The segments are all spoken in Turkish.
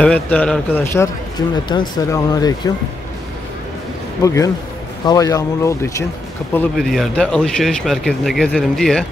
Evet değerli arkadaşlar, cümleten selamünaleyküm. Bugün hava yağmurlu olduğu için kapalı bir yerde alışveriş merkezinde gezelim diye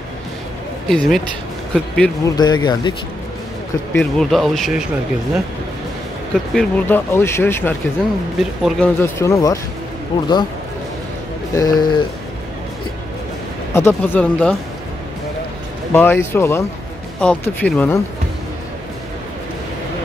İzmit 41 Burda'ya geldik. 41 Burda alışveriş merkezine. 41 Burda alışveriş merkezinin bir organizasyonu var. Burada eee Adapazarı'nda bayisi olan 6 firmanın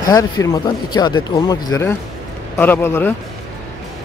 her firmadan 2 adet olmak üzere arabaları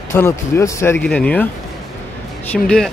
tanıtılıyor, sergileniyor. Şimdi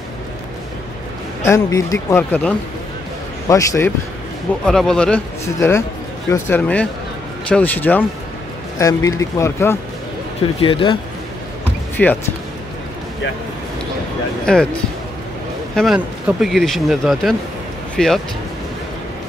en bildik markadan başlayıp bu arabaları sizlere göstermeye çalışacağım. En bildik marka Türkiye'de Fiat. Evet. Hemen kapı girişinde zaten Fiat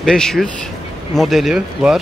500 modeli var.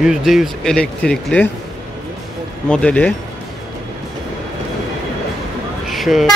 %100 elektrikli modeli. Şöyle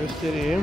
göstereyim.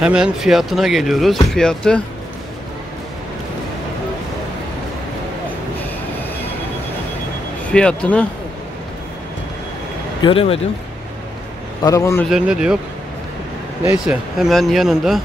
Hemen fiyatına geliyoruz. Fiyatı fiyatını göremedim. Arabanın üzerinde de yok. Neyse hemen yanında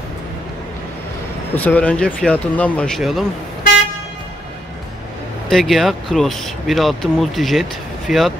bu sefer önce fiyatından başlayalım. Egea Cross 1.6 Multijet fiyat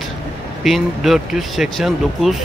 1489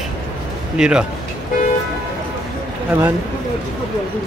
lira. Hemen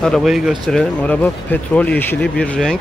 arabayı gösterelim. Araba petrol yeşili bir renk.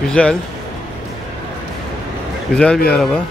Güzel. Güzel bir araba.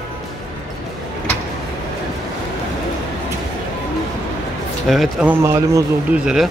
Evet ama malumunuz olduğu üzere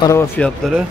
araba fiyatları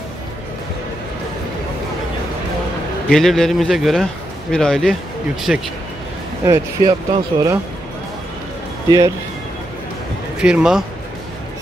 gelirlerimize göre bir hayli yüksek. Evet fiyattan sonra diğer firma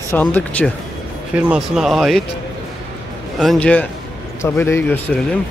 sandıkçı firmasına ait önce tabelayı gösterelim.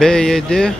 B7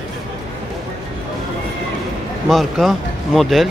marka model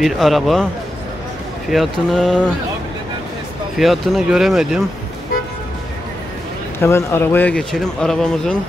bir araba fiyatını fiyatını göremedim. Hemen arabaya geçelim. Arabamızın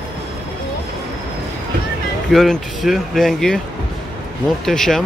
görüntüsü rengi muhteşem.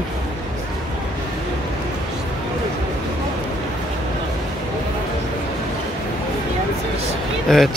Evet.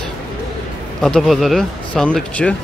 Adapazarı sandıkçı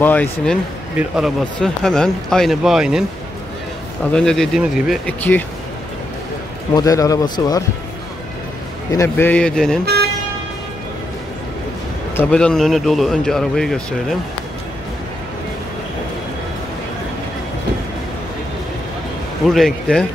bayisinin bir arabası. Hemen aynı bayinin az önce dediğimiz gibi iki model arabası var. Yine BYD'nin tabelanın önü dolu. Önce arabayı gösterelim. Bu renkte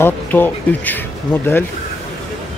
Atto 3 model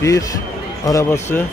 bir arabası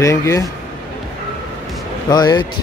rengi gayet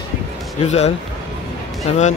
güzel hemen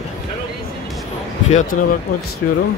fiyatına bakmak istiyorum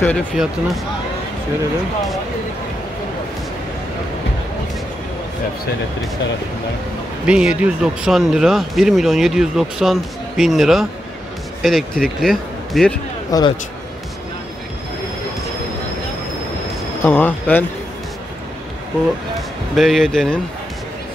şöyle fiyatını görelim Hepsi elektrik tarafından. 1790 lira 1 milyon 790 bin lira elektrikli bir araç ama ben bu BYD'nin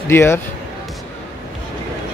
diğer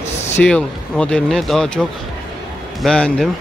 Seal modelini daha çok beğendim.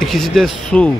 İkisi de SUV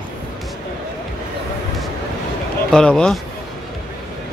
araba.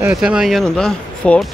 Evet hemen yanında Ford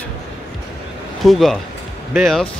Kuga beyaz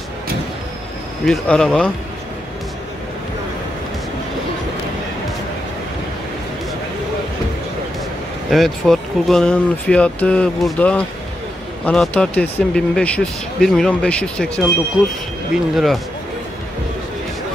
bir araba. Evet Ford Kuga'nın fiyatı burada anahtar teslim 1500 1 milyon 589 bin lira.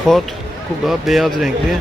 Ford Kuga beyaz renkli.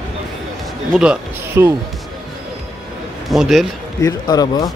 Bu da SUV model bir araba.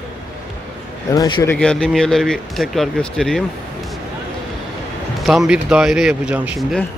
Hemen şöyle geldiğim yerleri bir tekrar göstereyim. Tam bir daire yapacağım şimdi.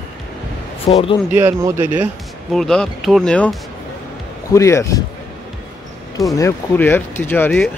Ford'un diğer modeli burada Tourneo Courier. Tourneo Courier ticari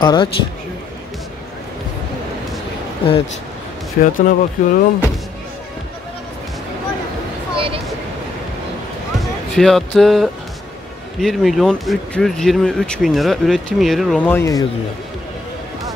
araç. Evet. Fiyatına bakıyorum. Fiyatı 1 milyon 323 bin lira. Üretim yeri Romanya yazıyor.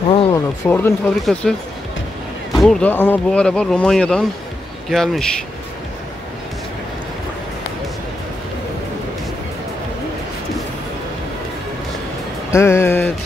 Allah Allah. Ford'un fabrikası burada ama bu araba Romanya'dan gelmiş. Evet.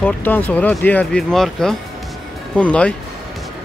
Ford'dan sonra diğer bir marka Hyundai.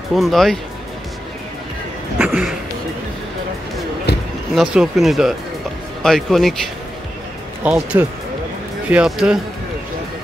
Hyundai nasıl okunuyor da Iconic 6 fiyatı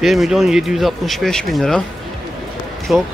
1 milyon 765 bin lira. Çok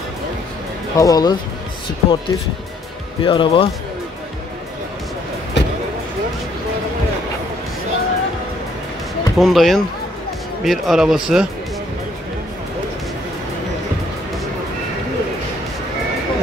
havalı sportif bir araba. Hyundai'ın bir arabası.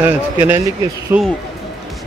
Evet genellikle su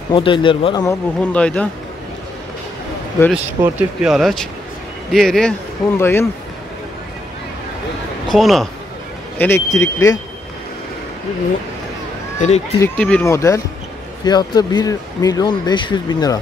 modelleri var ama bu Hyundai'da böyle sportif bir araç. Diğeri Hyundai'ın Kona elektrikli elektrikli bir model. Fiyatı 1 milyon 500 bin lira.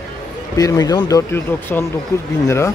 1 milyon 499 bin lira.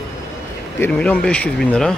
1 milyon 500 bin lira.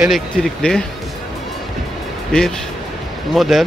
Elektrikli bir model.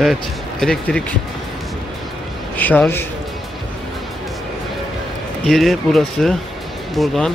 Evet, elektrik şarj yeri burası. Buradan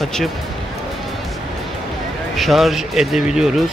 açıp şarj edebiliyoruz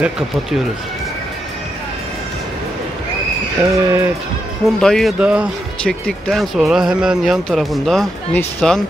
ve kapatıyoruz. Evet, Hyundai'yi da çektikten sonra hemen yan tarafında Nissan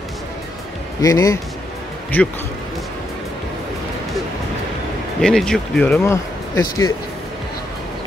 yeni Juke. Yeni Juke diyor ama eski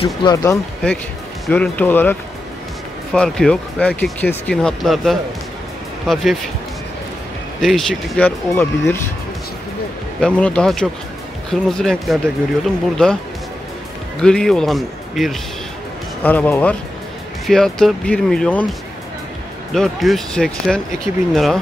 Juke'lardan pek görüntü olarak farkı yok. Belki keskin hatlarda hafif değişiklikler olabilir. Ben bunu daha çok kırmızı renklerde görüyordum. Burada gri olan bir araba var. Fiyatı 1 milyon 482 bin lira.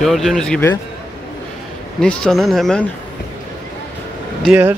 Gördüğünüz gibi Nissan'ın hemen diğer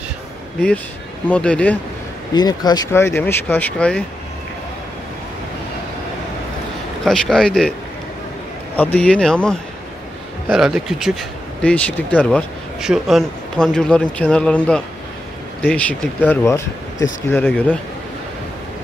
bir modeli yeni Kaşkay demiş. Kaşkay Kaşkay de adı yeni ama herhalde küçük değişiklikler var. Şu ön pancurların kenarlarında değişiklikler var eskilere göre.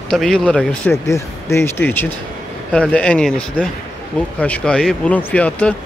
Tabi yıllara göre sürekli değiştiği için herhalde en yenisi de bu Kaşkay'ı. Bunun fiyatı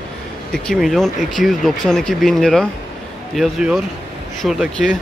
2 milyon 292 bin lira yazıyor. Şuradaki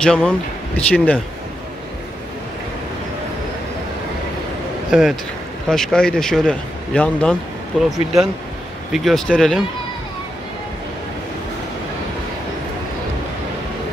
camın içinde. Evet. Kaşkay'ı da şöyle yandan profilden bir gösterelim.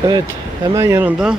Evet. Hemen yanında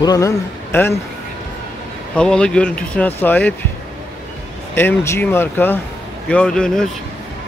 buranın en havalı görüntüsüne sahip MG marka gördüğünüz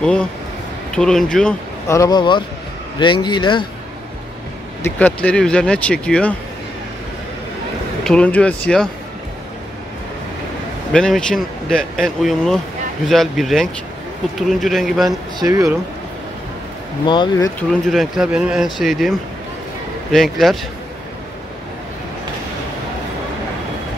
bu turuncu araba var. Rengiyle dikkatleri üzerine çekiyor. Turuncu ve siyah benim için de en uyumlu güzel bir renk. Bu turuncu rengi ben seviyorum. Mavi ve turuncu renkler benim en sevdiğim renkler.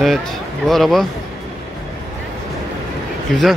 Evet, bu araba güzel.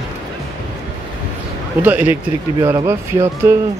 Bu da elektrikli bir araba. Fiyatı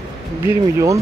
1 milyon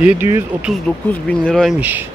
739 bin liraymış.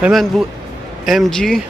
Hemen bu MG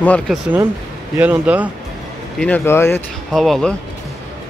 markasının yanında yine gayet havalı.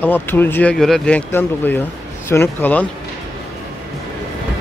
Ama turuncuya göre renkten dolayı sönük kalan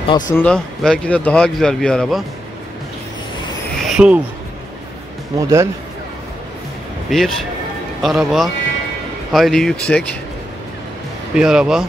aslında belki de daha güzel bir araba. SUV model bir araba. Hayli yüksek bir araba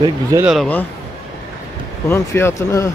ve güzel araba. Bunun fiyatını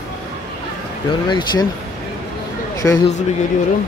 görmek için şöyle hızlı bir geliyorum.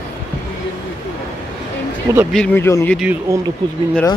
Bu da 1 milyon 719 bin lira.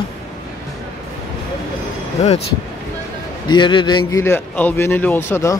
Evet. Diğeri rengiyle albenili olsa da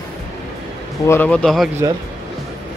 bu araba daha güzel.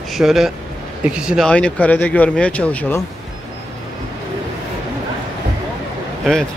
Şöyle ikisini aynı karede görmeye çalışalım. Evet.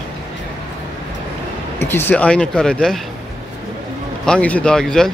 İkisi aynı karede. Hangisi daha güzel?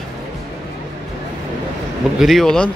Bu gri olan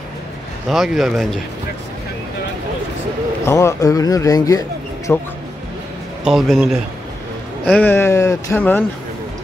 daha güzel bence. Ama öbürünün rengi çok albenili. Evet hemen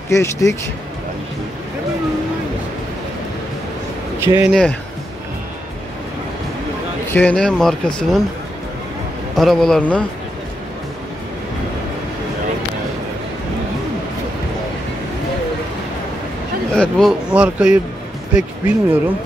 geçtik. KN KN markasının arabalarını Evet bu markayı pek bilmiyorum.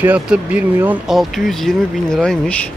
Fiyatı 1 milyon 620 bin liraymış.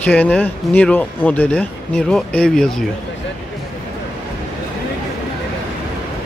KN Niro modeli. Niro ev yazıyor.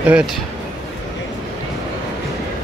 Evet.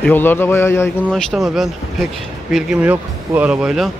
Yollarda bayağı yaygınlaştı ama ben pek bilgim yok bu arabayla.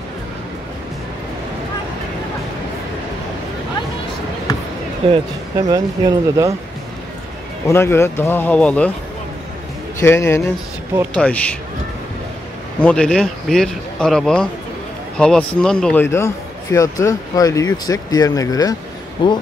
Evet, hemen yanında da ona göre daha havalı KN'nin Sportage modeli bir araba. Havasından dolayı da fiyatı hayli yüksek diğerine göre. Bu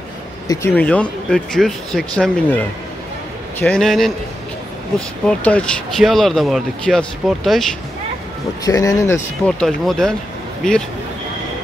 2 milyon 380 bin lira. KN'nin bu Sportage Kia'lar da vardı. Kia Sportage. Bu KN'nin de Sportage model bir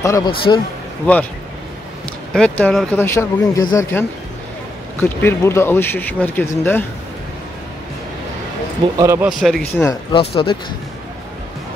arabası var. Evet değerli arkadaşlar bugün gezerken 41 burada alışveriş merkezinde bu araba sergisine rastladık.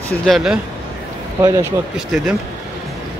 Sizlerle paylaşmak istedim.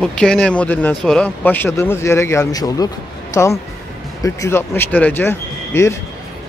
Bu KN modelinden sonra başladığımız yere gelmiş olduk. Tam 360 derece bir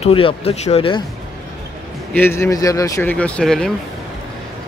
tur yaptık. Şöyle gezdiğimiz yerleri şöyle gösterelim.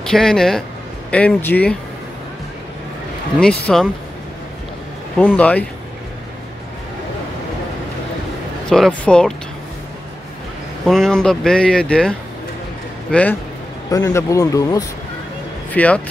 KN, MG, Nissan, Hyundai, sonra Ford, bunun yanında BYD ve önünde bulunduğumuz Fiat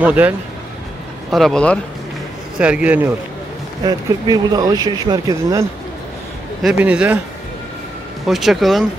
model arabalar sergileniyor. Evet 41 burada alışveriş merkezinden hepinize hoşçakalın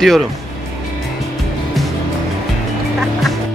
diyorum.